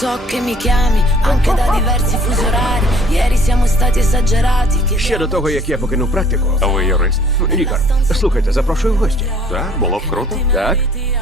so che mi chiami anche da diversi fusi orari. Ieri siamo stati esagerati. Ще до того, як я покинув практику. Ви юрист? Лікар, слухайте, запрошую в гості. Так, було б круто. Так,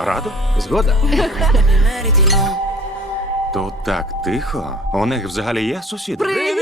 Радо? згода. Тут так тихо. У них взагалі є сусіди. Привіт!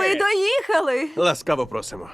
Ви доїхали! Ласкаво просимо.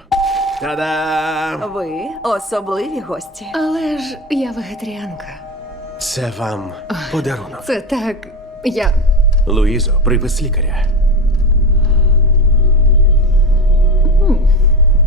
Та-дам! Ви особливі гості. Але ж я вегетаріанка. Це вам подарунок. Це так. Я. Луїзо, припис лікаря.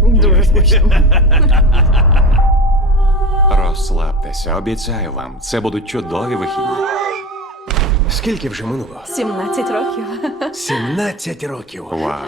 Дуже смачно. Розслабтеся, обіцяю вам, це будуть чудові вихідні. Скільки вже минуло? 17 років. 17 років. Вау.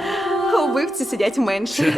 Убивці сидять менше.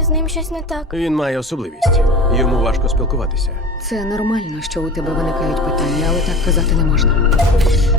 З ним щось не так. Він має особливість. Йому важко спілкуватися. Це нормально, що у тебе виникають питання, але так казати не можна.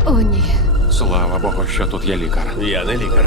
О, ні. Слава Богу, що тут є лікар. Я не лікар.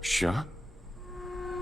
Що?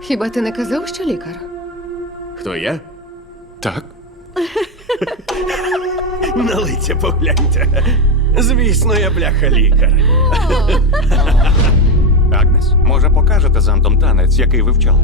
Хіба ти не казав, що лікар? Хто я? Так? На лиця погляньте. Звісно, я бляха лікар. Агнес, може покажете з Антом танець, який вивчали?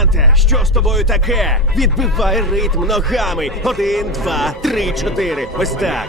Анте, що з тобою таке? Відбивай ритм ногами. Один, два, три, чотири. Ось так.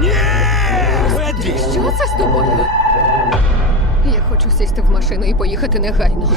Ні! Веді! Що це з тобою? Я хочу сісти в машину і поїхати негайно.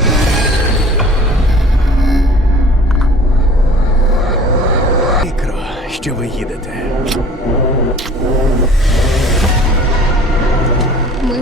Прикро, що ви їдете.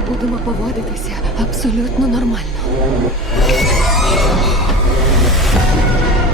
Будемо поводитися абсолютно нормально.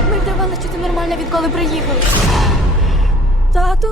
Ми вдавали, що ти нормальна, відколи приїхали. Тату?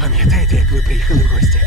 Пам'ятаєте, як ви приїхали в гості?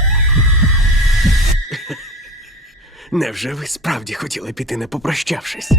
Невже ви справді хотіли піти, не попрощавшись?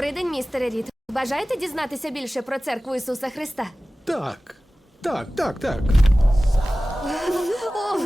Добрий день, містере Рід. Бажаєте дізнатися більше про церкву Ісуса Христа? Так, так, так, так. Ого!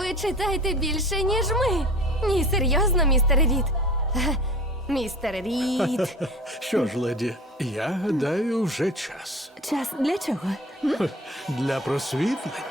Ви читаєте більше, ніж ми. Ні, серйозно, містере Рід. Е, Містере Рід. Що ж, леді, я гадаю, вже час Час для чого? для просвітлення.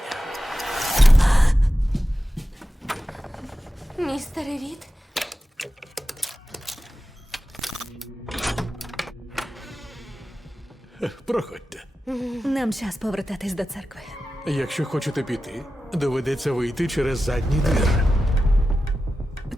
Містере Рід. Проходьте. Нам час повертатись до церкви. Якщо хочете піти, доведеться вийти через задній двір.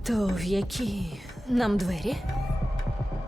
То в які нам двері?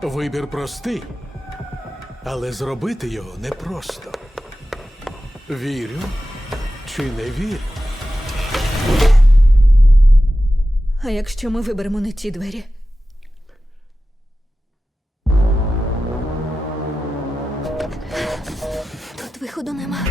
Вибір простий, але зробити його непросто. Вірю чи не вірю? А якщо ми виберемо не ті двері? Тут виходу нема.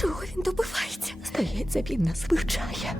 Чого він добивається? Здається, він нас вивчає.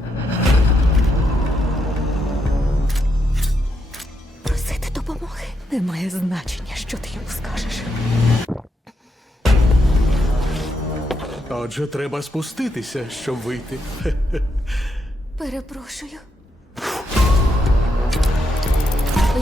Просити допомоги. Немає значення, що ти йому скажеш. Отже, треба спуститися, щоб вийти. Перепрошую.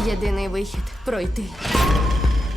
Єдиний вихід пройти.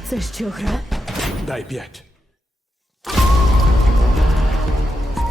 Це що, гра? Дай п'ять.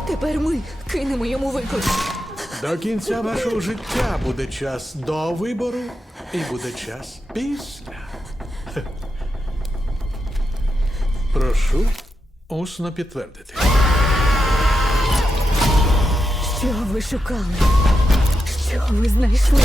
Тепер ми кинемо йому виклик. До кінця вашого життя буде час до вибору і буде час після. Прошу усно підтвердити. Що ви шукали? Що ви знайшли?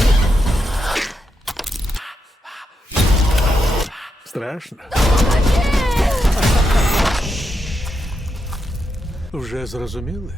Страшно. Вже зрозуміли?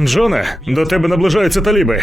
Джоне, до тебе наближаються таліби.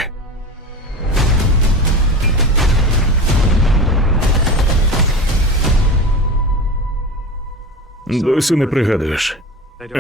Досі не пригадуєш.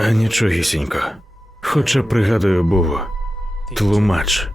А нічогісінько. Хоча пригадую був тлумач.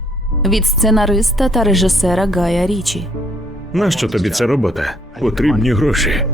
від сценариста та режисера Гая Річі. Нащо тобі ця робота? Потрібні гроші.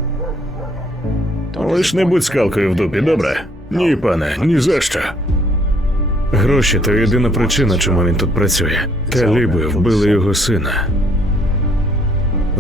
Лиш не будь скалкою в дупі, добре? Ні, пане, ні за що. Гроші то єдина причина, чому він тут працює. Таліби вбили його сина.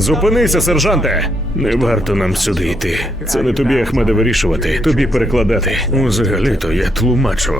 Зупинися, сержанте! Не варто нам сюди йти. Це не тобі, Ахмеде, вирішувати, тобі перекладати. Взагалі-то я тлумачу.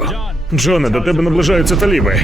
Джоне, до тебе наближаються таліби.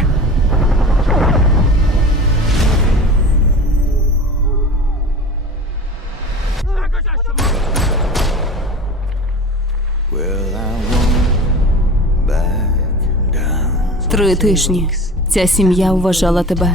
Три тижні ця сім'я вважала тебе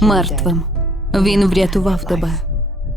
мертвим. Він врятував тебе.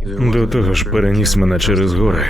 До того ж переніс мене через гори.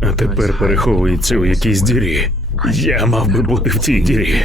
А тепер переховується у якійсь дірі. Я мав би бути в тій дірі.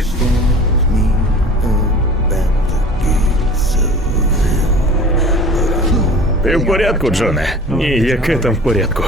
Ти в порядку, Джоне? Ні, яке там в порядку?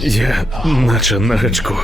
Я наче на гачку.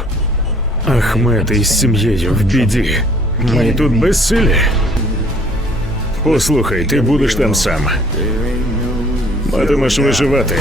Ахмед із сім'єю в біді. Ми тут безсилі. Послухай, ти будеш там сам. Матимеш виживати.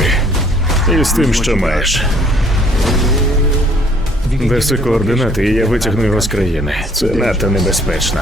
І з тим, що маєш. Даси координати, і я витягну його з країни. Це надто небезпечно.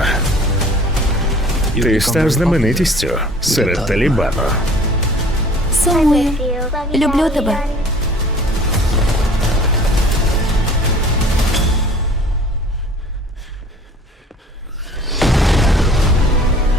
Ти став знаменитістю серед Талібану. Сумую. Люблю тебе.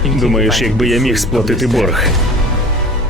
Думаєш, якби я міг сплатити борг,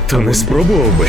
то не спробував би.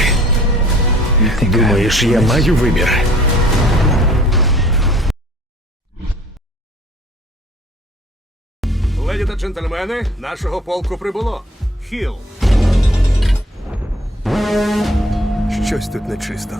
Думаєш, я маю вибір. Леді та джентльмени, нашого полку прибуло. Хіл. Щось тут нечисто.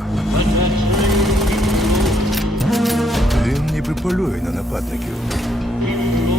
Він ніби полює на нападників.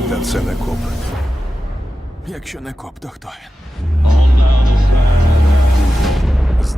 Та це не коп. Якщо не коп, то хто він?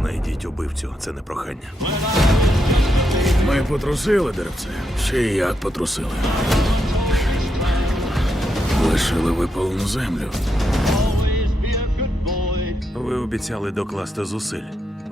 Знайдіть убивцю, це не прохання. Ми потрусили деревце. Ще й як потрусили. Лишили випалену землю. Ви обіцяли докласти зусиль.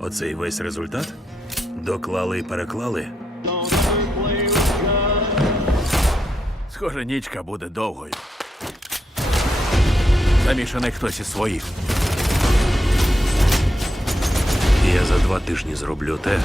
Оце і весь результат? Доклали і переклали. Схоже, нічка буде довгою. Замішаний хтось із своїх. Я за два тижні зроблю те,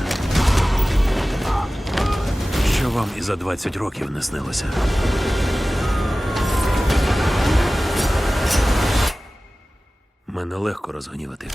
що вам і за 20 років не снилося. Мене легко розгнівати.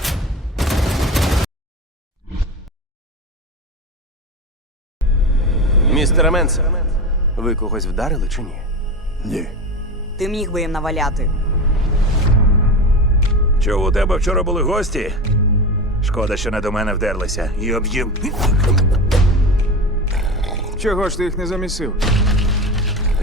Містере Менсе, ви когось вдарили чи ні? Ні. Ти міг би їм наваляти. Чого у тебе вчора були гості? Шкода, що не до мене вдерлися. І об'їм. Чого ж ти їх не замісив?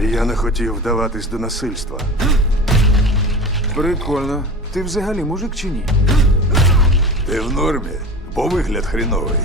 Я не хотів вдаватись до насильства. Прикольно. Ти взагалі мужик чи ні? Ти в нормі, бо вигляд хріновий.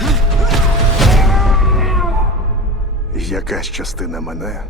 Якась частина мене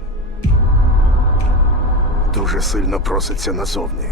дуже сильно проситься назовні.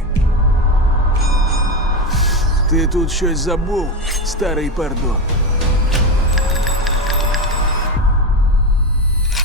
Ти тут щось забув, старий пардон.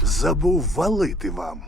Забув валити вам.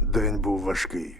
День був важкий.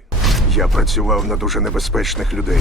Я працював на дуже небезпечних людей.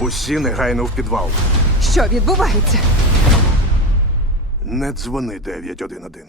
Усі негайно в підвал. Що відбувається? Не дзвони 911.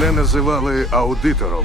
Не називали аудитором.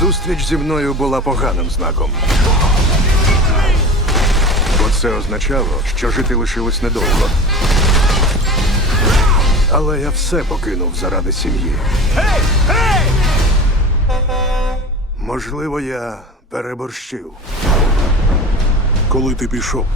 Зустріч зі мною була поганим знаком. Бо це означало, що жити лишилось недовго. Але я все покинув заради сім'ї. Можливо, я переборщив. Коли ти пішов,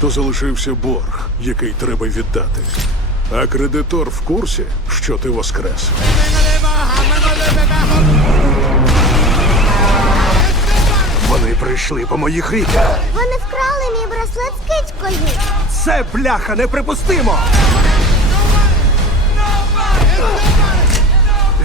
то залишився борг, який треба віддати. А кредитор в курсі, що ти воскрес. Вони прийшли по моїх ріках. Вони вкрали мій браслет з кицькою. Це бляха неприпустимо!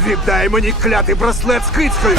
Віддай мені клятий браслет з кицькою.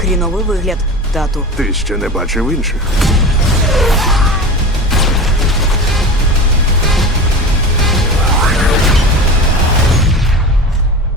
Хріновий вигляд, тату. Ти ще не бачив інших.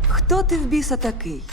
Хто ти в біса такий?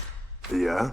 Я?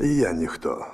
Я ніхто.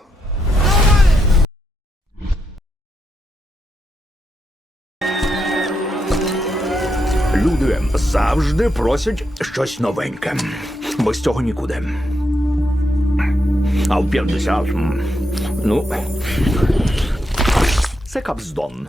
Люди завжди просять щось новеньке. Без цього нікуди. А в 50, м, ну, це капздон.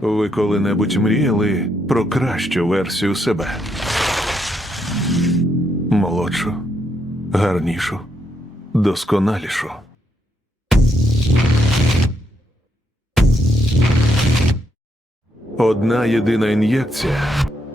Ви коли-небудь мріяли про кращу версію себе? Молодшу, гарнішу, досконалішу. Одна єдина ін'єкція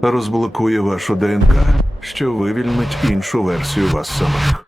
розблокує вашу ДНК, що вивільнить іншу версію вас самих.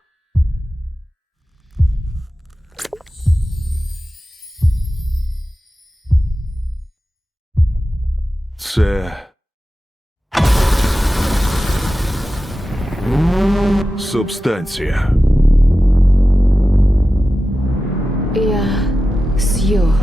Це субстанція. Я Сью.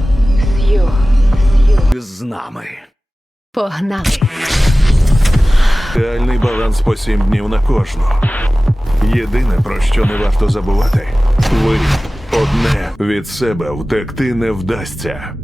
Сью. З нами. Погнали. Реальний баланс по сім днів на кожну. Єдине, про що не варто забувати, ви одне від себе втекти не вдасться.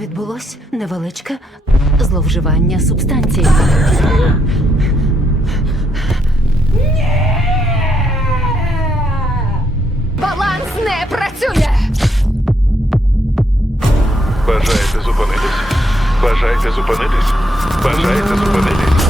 Відбулось невеличке зловживання субстанції. Баланс не працює! Бажаєте зупинитись? Бажаєте зупинитись? Бажаєте зупинитись?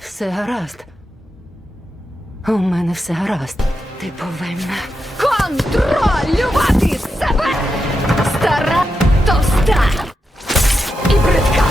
Все гаразд. У мене все гаразд. Ти повинна контролювати себе! Стара, товста і бридка!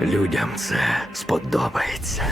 Людям це сподобається.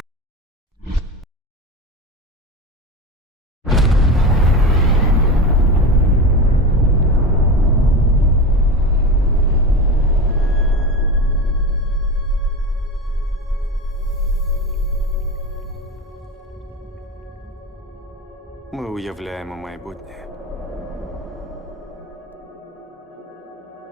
Уявляємо майбутнє.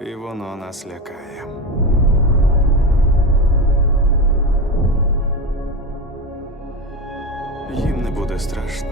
І воно нас лякає. Їм не буде страшно.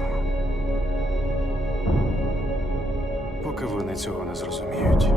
Поки вони цього не зрозуміють.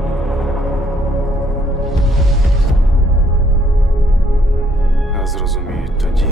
А зрозуміють тоді,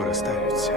скористаються.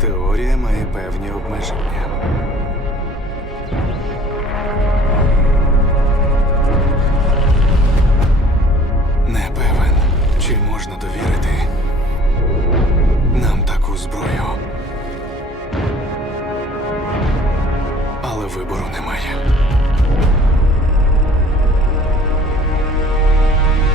Теорія має певні обмеження. Не певен, чи можна довірити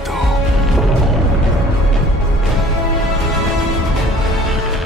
правду.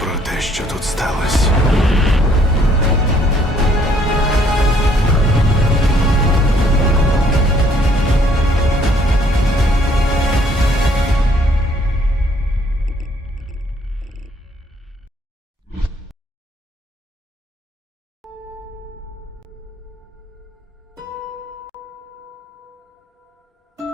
Про те, що тут сталося.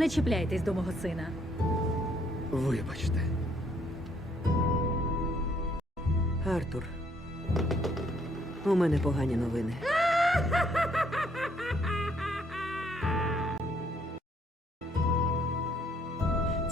Не чіпляйтесь до мого сина. Вибачте. Артур. У мене погані новини.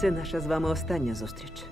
Це наша з вами остання зустріч.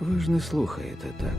Ви ж не слухаєте так.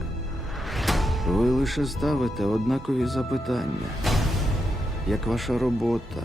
Ви лише ставите однакові запитання. Як ваша робота?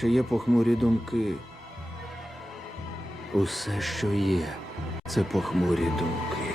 Чи є похмурі думки? Усе, що є, це похмурі думки.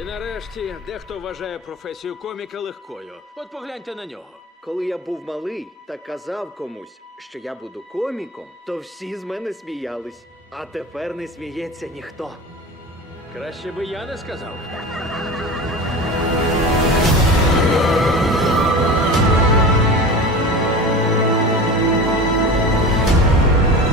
І нарешті дехто вважає професію коміка легкою. От погляньте на нього. Коли я був малий та казав комусь, що я буду коміком, то всі з мене сміялись. А тепер не сміється ніхто. Краще би я не сказав.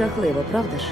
Жахливо, правда ж?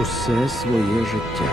Усе своє життя.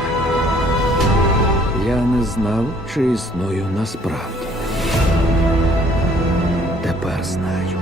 Я не знав, чи існую насправді. Тепер знаю.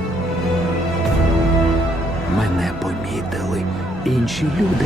Мене помітили інші люди.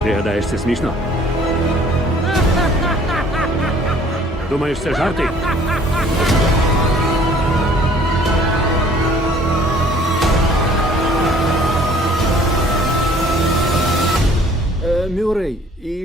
Ти гадаєш, це смішно? Думаєш, це жарти?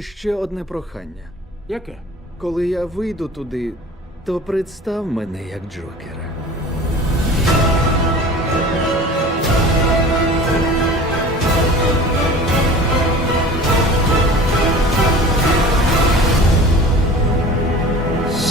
ще одне прохання. Яке? Коли я вийду туди, то представ мене як Джокера.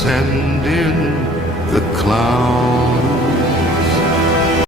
Send in the cloud.